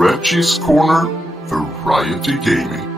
Reggiez Corner Variety Gaming.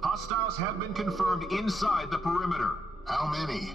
Hostiles have been confirmed inside the perimeter. How many?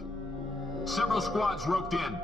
Several squads roped in.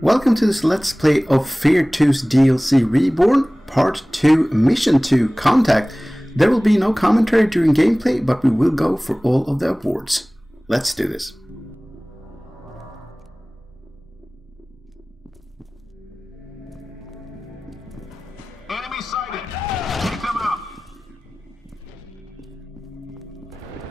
Welcome to this Let's Play of Fear 2's DLC Reborn, Part 2, Mission 2, Contact. There will be no commentary during gameplay, but we will go for all of the awards. Let's do this.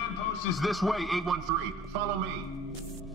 Command post is this way, 813. Follow me.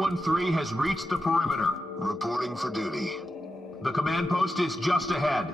813 has reached the perimeter. Reporting for duty. The command post is just ahead.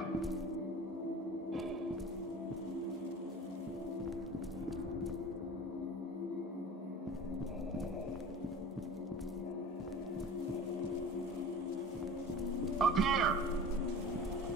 Up here!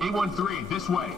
813, this way.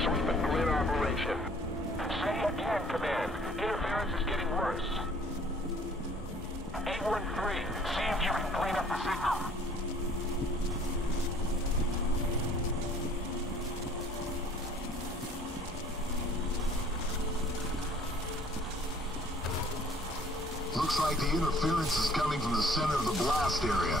Looks like the interference is coming from the center of the blast area.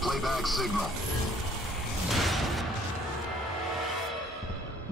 Playback signal.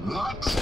What?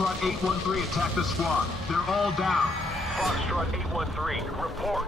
813 attack the squad. They're all down. Foxtrot 813, report.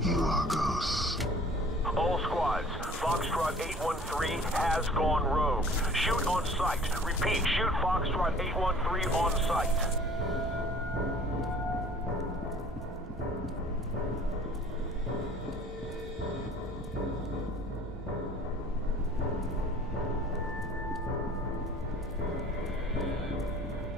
You are ghosts. All squads, Foxtrot 813 has gone rogue. Shoot on sight. Repeat, shoot Foxtrot 813 on sight.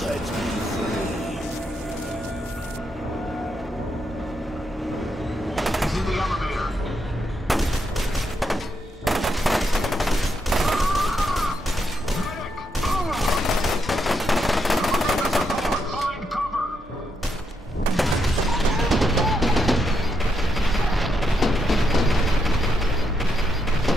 He's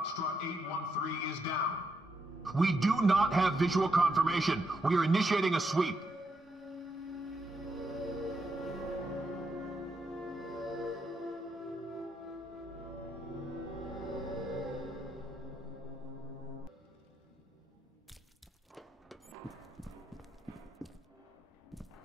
Foxtrot 813 is down? We do not have visual confirmation. We are initiating a sweep.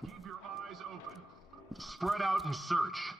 Keep your eyes open. Spread out and search.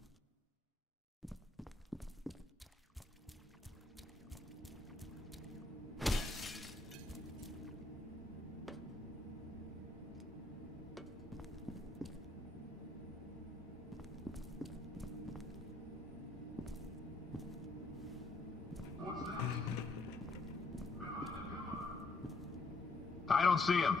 I don't see him.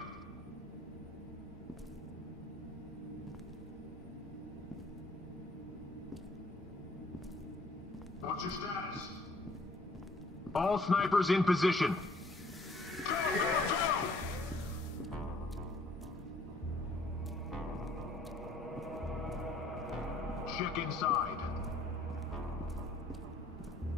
What's your status? All snipers in position.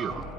You.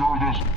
I'll secure this.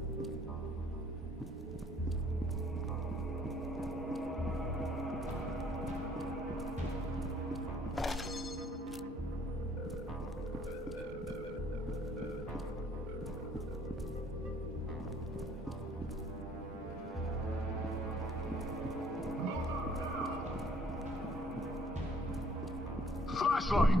Flashlight!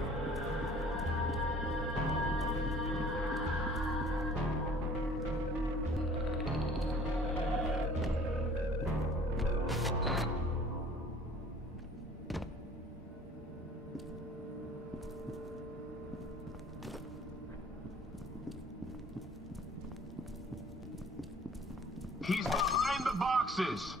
He's behind the boxes!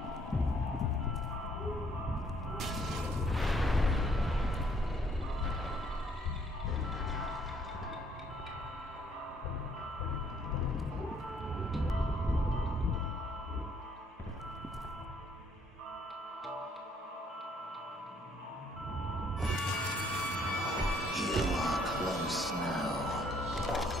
Close now.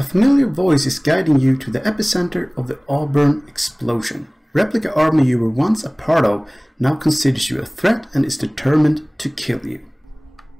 A familiar voice is guiding you to the epicenter of the Auburn explosion. Replica army you were once a part of now considers you a threat and is determined to kill you.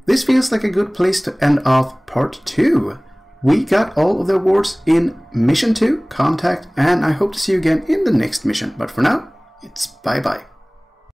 This feels like a good place to end off part 2. We got all of the awards in Mission 2, Contact, and I hope to see you again in the next mission. But for now, it's bye bye.